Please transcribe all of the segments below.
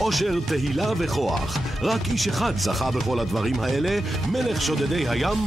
עושר, תהילה וכוח. רק איש אחד זכה בכל הדברים האלה, מלך שודדי הים.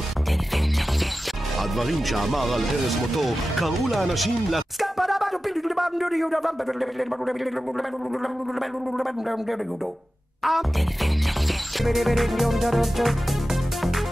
הדברים שאמר על ערש מותו קראו לאנשים ל...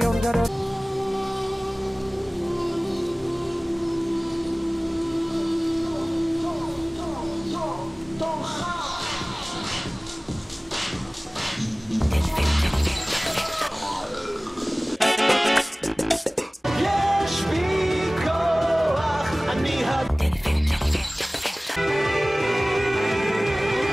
יש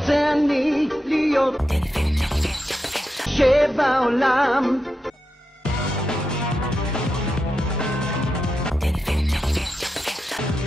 רוצה אני להיות שבעולם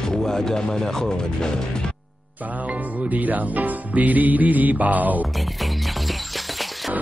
הוא האדם הנכון. באו די דאו, די די די די באו.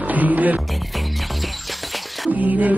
הנה הנה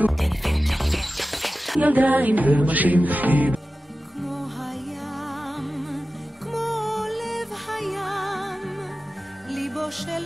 ליבו של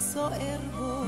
סוער בו,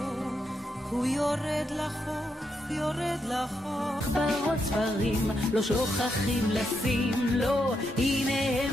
הוא יורד לחוף, יורד לחוף. בראש ספרים לא שוכחים לשים לו, הנה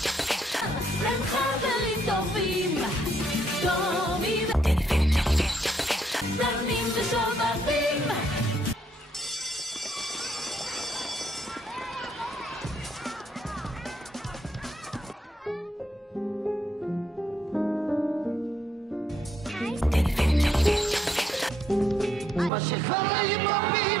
Mas se fala e papi,